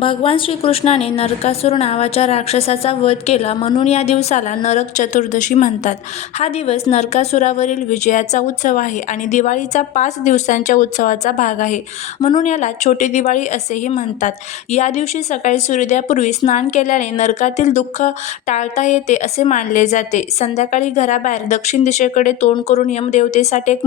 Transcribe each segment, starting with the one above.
भगवान श्रीकृष्णाने नरकासूर नावाच्या राक्षसाचा वध केला म्हणून या दिवसाला नरक चतुर्दशी म्हणतात. हा दिवस नरकासुरावरील विजयाचा उत्सव आहे आणि दिवाळीचा पाच दिवसांच्या उत्सवाचा भाग आहे म्हणून याला छोटी दिवाळी असेही म्हणतात. या दिवशी सकाळी सूर्योदयापूर्वी स्नान केल्याने नरकातील दुःख टाळता येते असे मानले जाते. संध्याकाळी घराबाहेर दक्षिण दिशेकडे तोंड करून यमदेवतेसाठी एक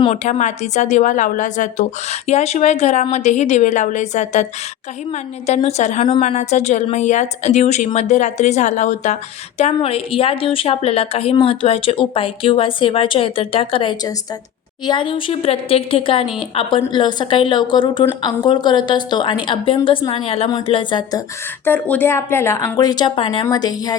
मोठ्या मातीचा दिवा लावला जातो. याशिवाय घरामध्येही दिवे लावले जातात. काही मान्यतांनुसार हनुमानाचा जन्म याच दिवशी मध्यरात्री झाला होता. त्यामुळे या दिवशी आपल्याला काही महत्त्वाचे उपाय किंवा सेवा ज्या आहेत तर त्या करायच्या असतात. या दिवशी प्रत्येक ठिकाणी आपण ल सकाळी लवकर उठून आंघोळ करत असतो आणि अभ्यंग स्नान याला म्हटलं जातं. तर उद्या आपल्याला आंघोळीच्या पाण्यामध्ये ह्या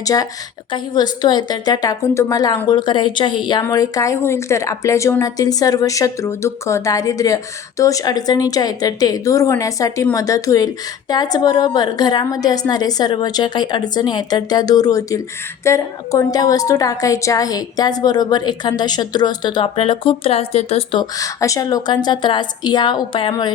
ज्या काही वस्तू आहेत तर त्या टाकून तुम्हाला आंघोळ करायची आहे. यामुळे काय होईल तर आपल्या जीवनातील सर्व शत्रू दुःख दारिद्र्य दोष अडचणी जे आहेत तर ते दूर होण्यासाठी मदत होईल. त्याचबरोबर घरामध्ये असणारे सर्व ज्या काही अडचणी आहेत तर त्या दूर होतील. तर कोणत्या वस्तू टाकायच्या आहे त्याचबरोबर एखादा शत्रू असतो तो आपल्याला खूप त्रास देतो. असतो. अशा लोकांचा त्रास या उपायामुळे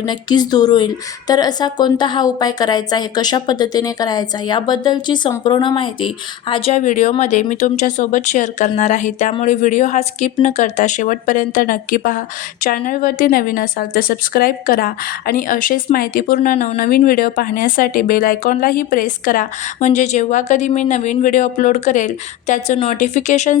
नक्कीच दूर होईल. तर असा कोणता हा उपाय करायचा आहे? कशा पद्धतीने करायचा? याबद्दलची संपूर्ण माहिती आज या व्हिडिओमध्ये मी तुमच्यासोबत शेअर करणार आहे. त्यामुळे व्हिडिओ हा स्किप न करता शेवटपर्यंत नक्की पहा. चॅनलवरती नवीन असाल तर सबस्क्राईब करा आणि असेच माहितीपूर्ण नवनवीन व्हिडिओ पाहण्यासाठी बेल आयकॉनलाही प्रेस करा. म्हणजे जेव्हा कधी मी नवीन व्हिडिओ अपलोड करेल त्याचं नोटिफिकेशन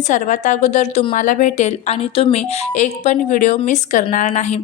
सर्वात अगोदर तुम्हाला भेटेल आणि तुम्ही एक पण व्हिडिओ मिस करणार नाही.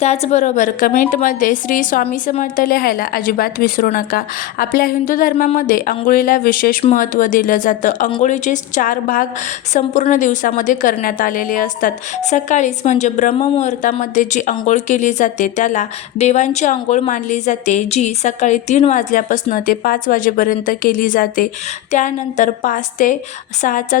त्याचबरोबर कमेंटमध्ये श्री स्वामी समर्थ लिहायला अजिबात विसरू नका. आपल्या हिंदू धर्मामध्ये आंघोळीला विशेष महत्त्व दिलं जातं. आंघोळीचे चार भाग संपूर्ण दिवसामध्ये करण्यात आलेले असतात. सकाळीच म्हणजे ब्रह्ममुहूर्तामध्ये जी आंघोळ केली जाते त्याला देवांची आंघोळ मानली जाते जी सकाळी तीन वाजल्यापासून ते पाच वाजेपर्यंत केली जाते. त्यानंतर पाच ते सहाचा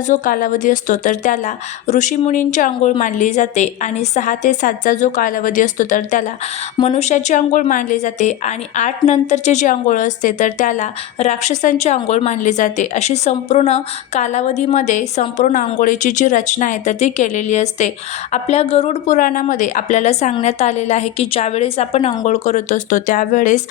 जो कालावधी असतो तर त्याला ऋषीमुनींची आंघोळ मानली जाते आणि सहा ते सातचा जो कालावधी असतो तर त्याला मनुष्याची आंघोळ मानली जाते आणि आठ नंतरचे जे आंघोळ असते तर त्याला राक्षसांची आंघोळ मानली जाते. अशी संपूर्ण कालावधीमध्ये संपूर्ण आंघोळीची जी रचना आहे तर ती केलेली असते. आपल्या गरुड पुराणामध्ये आपल्याला सांगण्यात आलेलं आहे की ज्यावेळेस आपण आंघोळ करत असतो त्यावेळेस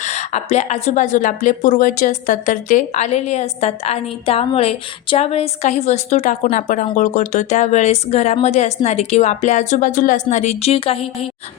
आपल्या आजूबाजूला आपले पूर्वज जे असतात तर ते आलेले असतात आणि त्यामुळे ज्यावेळेस काही वस्तू टाकून आपण आंघोळ करतो त्यावेळेस घरामध्ये असणारी किंवा आपल्या आजूबाजूला असणारी जी काही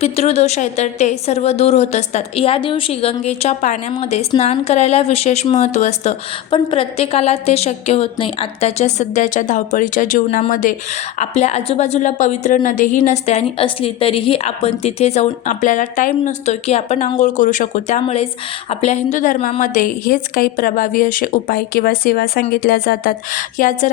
पितृदोष आहे तर ते सर्व दूर होत असतात. या दिवशी गंगेच्या पाण्यामध्ये स्नान करायला विशेष महत्त्व असतं. पण प्रत्येकाला ते शक्य होत नाही. आत्ताच्या सध्याच्या धावपळीच्या जीवनामध्ये आपल्या आजूबाजूला पवित्र नदीही नसते आणि असली तरीही आपण तिथे जाऊन आपल्याला टाईम नसतो की आपण आंघोळ करू शकू. त्यामुळेच आपल्या हिंदू धर्मामध्ये हेच काही प्रभावी असे उपाय किंवा सेवा सांगितल्या जातात. या जर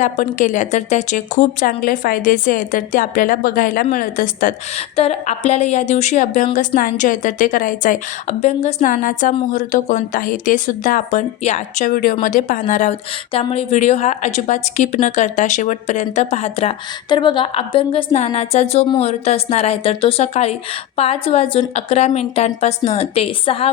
आपण केल्या तर त्याचे खूप चांगले फायदे जे आहेत तर ते आपल्याला बघायला मिळत असतात. तर आपल्याला या दिवशी अभ्यास स्नान जे आहे तर ते करायचं आहे. अभ्यंग स्नानाचा मुहूर्त कोणता आहे ते सुद्धा आपण या आजच्या व्हिडिओमध्ये पाहणार आहोत. त्यामुळे व्हिडिओ हा अजिबात स्किप न करता शेवटपर्यंत पाहत राहा. तर बघा अभ्यंग स्नानाचा जो मुहूर्त असणार आहे तर तो सकाळी पाच वाजून अकरा मिनिटांपासनं ते सहा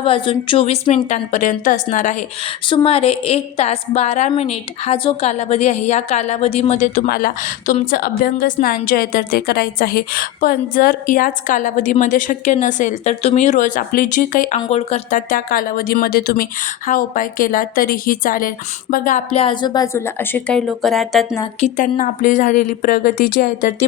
वाजून चोवीस मिनिटांपर्यंत असणार आहे. सुमारे एक तास बारा मिनिट हा जो कालावधी आहे या कालावधीमध्ये तुम्हाला तुमचं अभ्यंग स्नान जे आहे तर ते करायचं आहे. पण जर याच कालावधीमध्ये शक्य नसेल तर तुम्ही रोज आपली जी काही आंघोळ करता त्या कालावधीमध्ये तुम्ही हा उपाय केला तरीही चालेल. बघा आपल्या आजूबाजूला असे काही लोक राहतात ना की त्यांना आपली झालेली प्रगती जी आहे तर ती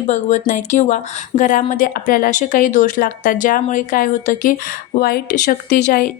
बघवत नाही. किंवा घरामध्ये आपल्याला असे काही दोष लागतात ज्यामुळे काय होतं की वाईट शक्ती ज्या आहे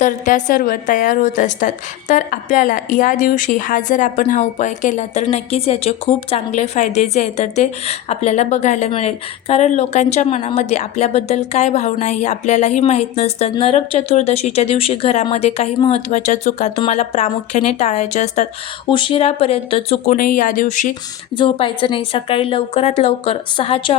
तर त्या सर्व तयार होत असतात. तर आपल्याला या दिवशी हा जर आपण हा उपाय केला तर नक्कीच याचे खूप चांगले फायदे जे आहे तर ते आपल्याला बघायला मिळेल. कारण लोकांच्या मनामध्ये आपल्याबद्दल काय भावना आहे हे आपल्यालाही माहीत नसतं. नरक चतुर्दशीच्या दिवशी घरामध्ये काही महत्त्वाच्या चुका तुम्हाला प्रामुख्याने टाळायच्या असतात. उशिरापर्यंत चुकूनही या दिवशी झोपायचं नाही. सकाळी लवकरात लवकर सहाच्या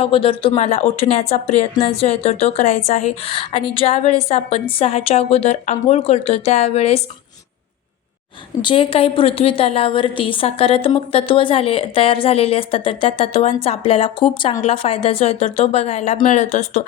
अगोदर तुम्हाला उठण्याचा प्रयत्न जो आहे तर तो करायचा आहे. आणि ज्या वेळेस आपण सहाच्या अगोदर आंघोळ करतो त्यावेळेस जे काही पृथ्वी तलावरती सकारात्मक तत्व झाले तयार झालेले असतात तर त्या तत्वांचा आपल्याला खूप चांगला फायदा जो आहे तर तो बघायला मिळत असतो.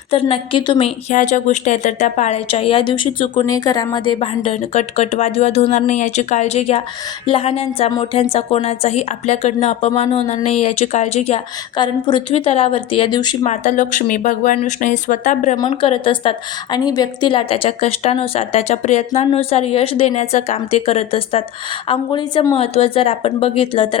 तर नक्की तुम्ही ह्या ज्या गोष्टी आहेत तर त्या पाळायच्या. या दिवशी चुकूनही घरामध्ये भांडण कटकट वादविवाद होणार नाही याची काळजी घ्या. लहानांचा मोठ्यांचा कोणाचाही आपल्याकडनं अपमान होणार नाही याची काळजी घ्या. कारण पृथ्वी तलावरती या दिवशी माता लक्ष्मी भगवान विष्णू हे स्वतः भ्रमण करत असतात आणि व्यक्तीला त्याच्या कष्टानुसार त्याच्या प्रयत्नांनुसार यश देण्याचं काम ते करत असतात. आंघोळीचं महत्त्व जर आपण बघितलं तर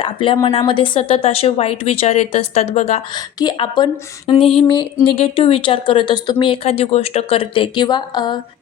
आपल्या मनामध्ये सतत असे वाईट विचार येत असतात बघा की आपण नेहमी निगेटिव्ह विचार करत असतो. मी एखादी गोष्ट करते किंवा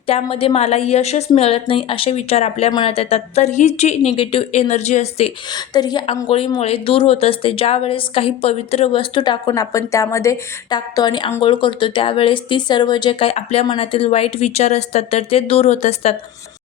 त्यामध्ये मला यशच मिळत नाही असे विचार आपल्या मनात येतात तर ही जी निगेटिव्ह एनर्जी असते तर ही आंघोळीमुळे दूर होत असते. ज्यावेळेस काही पवित्र वस्तू टाकून आपण त्यामध्ये टाकतो आणि आंघोळ करतो त्यावेळेस ती सर्व जे काही आपल्या मनातील वाईट विचार असतात तर ते दूर होत असतात.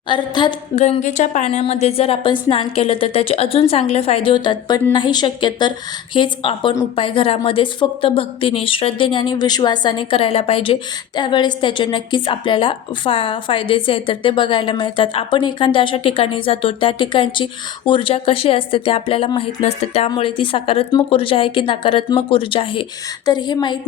अर्थात गंगेच्या पाण्यामध्ये जर आपण स्नान केलं तर त्याचे अजून चांगले फायदे होतात पण नाही शक्य तर हेच आपण उपाय घरामध्येच फक्त भक्तीने श्रद्धेने आणि विश्वासाने करायला पाहिजे. त्यावेळेस त्याचे नक्कीच आपल्याला फा फायदेचे आहेत तर ते बघायला मिळतात. आपण एखाद्या अशा ठिकाणी जातो त्या ठिकाणची ऊर्जा कशी असते ते आपल्याला माहीत नसतं त्यामुळे ती सकारात्मक ऊर्जा आहे की नकारात्मक ऊर्जा आहे तर हे माहीत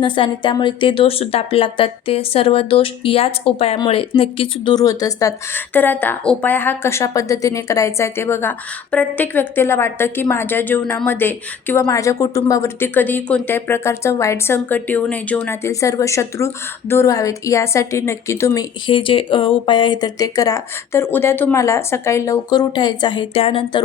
नसतं आणि त्यामुळे ते दोषसुद्धा आपल्याला लागतात. ते सर्व दोष याच उपायामुळे नक्कीच दूर होत असतात. तर आता उपाय हा कशा पद्धतीने करायचा आहे ते बघा. प्रत्येक व्यक्तीला वाटतं की माझ्या जीवनामध्ये किंवा माझ्या कुटुंबावरती कधीही कोणत्याही प्रकारचं वाईट संकट येऊ नये जीवनातील सर्व शत्रू दूर व्हावेत. यासाठी नक्की तुम्ही हे जे उपाय आहे तर ते करा. तर उद्या तुम्हाला सकाळी लवकर उठायचं आहे. त्यानंतर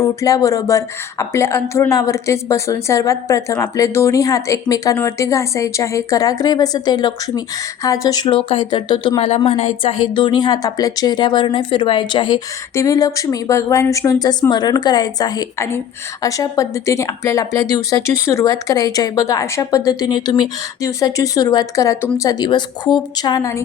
उठल्याबरोबर आपल्या अंथरुणावरतीच बसून सर्वात प्रथम आपले दोन्ही हात एकमेकांवरती घासायचे आहे. कराग्रे बसते लक्ष्मी हा जो श्लोक आहे तर तो तुम्हाला म्हणायचा आहे. दोन्ही हात आपल्या चेहऱ्यावरनं फिरवायचे आहे. देवी लक्ष्मी भगवान विष्णूंचं स्मरण करायचं आहे. आणि अशा पद्धतीने आपल्याला आपल्या दिवसाची सुरुवात करायची आहे. बघा अशा पद्धतीने तुम्ही दिवसाची सुरुवात करा. तुमचा दिवस खूप छान आणि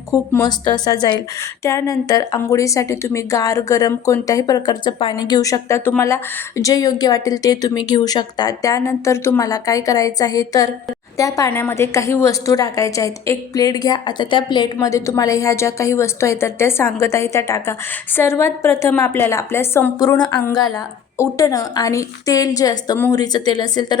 खूप मस्त असा जाईल. त्यानंतर आंघोळीसाठी तुम्ही गार गरम कोणत्याही प्रकारचं पाणी घेऊ शकता. तुम्हाला जे योग्य वाटेल ते तुम्ही घेऊ शकता. त्यानंतर तुम्हाला काय करायचं आहे? तर त्या पाण्यामध्ये काही वस्तू टाकायच्या आहेत. एक प्लेट घ्या. आता त्या प्लेटमध्ये तुम्हाला ह्या ज्या काही वस्तू आहेत तर त्या सांगत आहे त्या टाका. सर्वात प्रथम आपल्याला आपल्या संपूर्ण अंगाला उठणं आणि तेल जे असतं मोहरीचं तेल असेल तर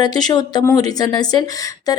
अतिशय उत्तम मोहरीचं नसेल तर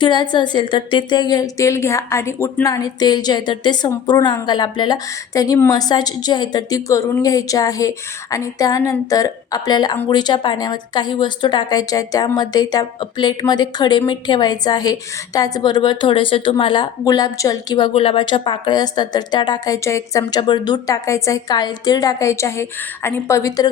तिळाचं असेल तर ते ते घ्या तेल घ्या आणि उठणं आणि तेल जे आहे तर ते संपूर्ण अंगाला आपल्याला त्यांनी मसाज जी आहे तर ती करून घ्यायची आहे. आणि त्यानंतर आपल्याला आंघोळीच्या पाण्यामध्ये काही वस्तू टाकायच्या आहेत त्यामध्ये त्या प्लेटमध्ये खडे मीठ ठेवायचं आहे. त्याचबरोबर थोडंसं तुम्हाला गुलाबजल किंवा गुलाबाच्या पाकळ्या असतात तर त्या टाकायच्या एक चमचाभर दूध टाकायचं आहे काळे तीळ टाकायचे आहे आणि पवित्र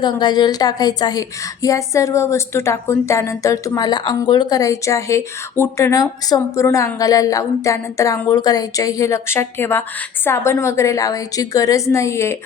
गंगाजल टाक टाकायचं आहे. या सर्व वस्तू टाकून त्यानंतर तुम्हाला आंघोळ करायची आहे. उठणं संपूर्ण अंगाला लावून त्यानंतर आंघोळ करायची आहे. हे लक्षात ठेवा. साबण वगैरे लावायची गरज नाही आहे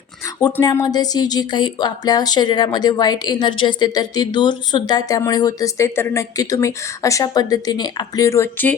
उठण्यामध्येच ही जी काही आपल्या शरीरामध्ये वाईट एनर्जी असते तर ती दूरसुद्धा त्यामुळे होत असते. तर नक्की तुम्ही अशा पद्धतीने आपली रोजची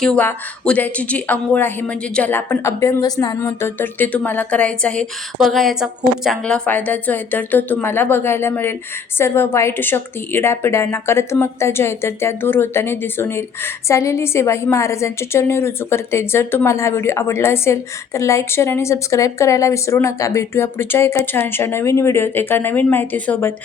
किंवा उद्याची जी आंघोळ आहे म्हणजे ज्याला आपण अभ्यंग स्नान म्हणतो तर ते तुम्हाला करायचं आहे. बघा याचा खूप चांगला फायदा जो आहे तर तो तुम्हाला बघायला मिळेल. सर्व वाईट शक्ती इडापिडा नकारात्मकता जी आहे तर त्या दूर होताना दिसून येईल. चाललेली सेवा ही महाराजांच्या चरणी रुजू करते. जर तुम्हाला हा व्हिडिओ आवडला असेल तर लाईक शेअर आणि सबस्क्राईब करायला विसरू नका. भेटूया पुढच्या एका छानशा नवीन व्हिडिओत एका नवीन माहितीसोबत.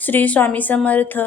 श्री स्वामी समर्थ.